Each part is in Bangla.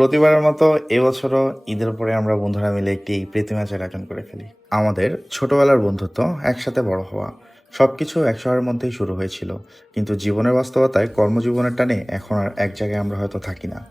প্রতিবারের মতো এবছরও ঈদের পরে আমরা বন্ধুরা মিলে একটি প্রীতি ম্যাচের আয়োজন করে ফেলি। আমাদের ছোটবেলার বন্ধুত্ব একসাথে বড় হওয়া সবকিছু এক শহরের মধ্যেই শুরু হয়েছিল। কিন্তু জীবনের বাস্তবতায় কর্মজীবনের টানে এখন আর এক জায়গায় আমরা হয়তো থাকি না।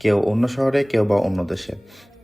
কেউ অন্য শহরে, কেউ বা অন্য দেশে।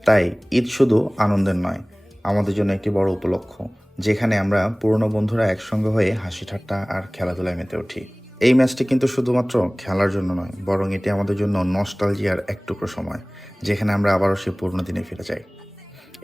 তাই ঈদ শুধু আনন্দের নয়, আমাদের জন্য একটি বড় উপলক্ষ, যেখানে আমরা পুরনো বন্ধুরা একসঙ্গে হয়ে হাসি ঠাট্টা আর খেলাধুলায় মেতে উঠি। এই ম্যাচটি কিন্তু শুধুমাত্র খেলার জন্য নয়, বরং এটি আমাদের জন্য নস্টালজিয়ার এক টুকরো সময়, যেখানে আমরা আবারও সেই পুরনো দিনে ফিরে যাই।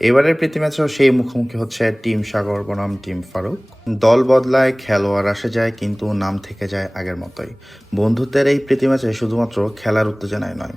এবারের প্রীতি ম্যাচেও সেই মুখোমুখি হচ্ছে টিম সাগর বনাম, টিম ফারুক। দল বদলায়, খেলোয়াড় আসে যায়, কিন্তু নাম থেকে যায় আগের মতোই। বন্ধুত্বের এই প্রীতি ম্যাচে শুধুমাত্র খেলার উত্তেজনায় নয়,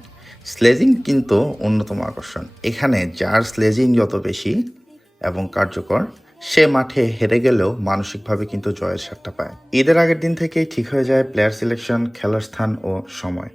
স্লেজিং কিন্তু অন্যতম আকর্ষণ। এখানে যার স্লেজিং যত বেশি এবং কার্যকর সে মাঠে হেরে গেলেও মানসিকভাবে কিন্তু জয়ের স্বাদটা পায়। ঈদের আগের দিন থেকেই ঠিক হয়ে যায় প্লেয়ার সিলেকশন খেলার স্থান ও সময়।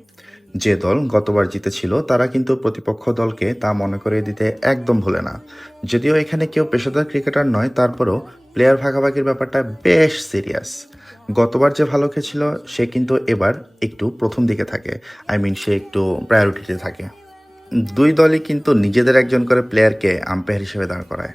যে দল গতবার জিতেছিল, তারা কিন্তু প্রতিপক্ষ দলকে তা মনে করিয়ে দিতে একদম ভুলে না। যদিও এখানে কেউ পেশাদার ক্রিকেটার নয়, তারপরও প্লেয়ার ভাগাভাগির ব্যাপারটা বেশ সিরিয়াস গতবার যে ভালো খেলছিল, সে কিন্তু এবার একটু প্রথম দিকে থাকে। আই মিন সে একটু প্রায়োরিটিতে থাকে। দুই দলই কিন্তু নিজেদের একজন করে প্লেয়ারকে আম্পায়ার হিসেবে দাঁড় করায়।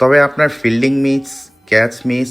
তবে আপনার ফিল্ডিং মিস ক্যাচ মিস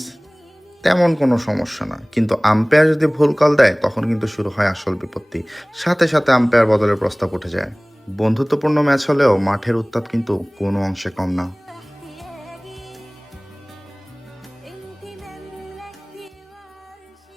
তেমন কোনো সমস্যা না। কিন্তু আম্পায়ার যদি ভুল কল দেয়, তখন কিন্তু শুরু হয় আসল বিপত্তি। সাথে সাথে আম্পায়ার বদলের প্রস্তাব উঠে যায়। বন্ধুত্বপূর্ণ ম্যাচ হলেও মাঠের উত্তাপ কিন্তু কোনো অংশে কম না।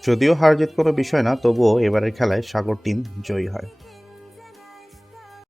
যদিও হার জিত কোনো বিষয় না, তবুও এবারের খেলায় সাগর টিম জয়ী হয়।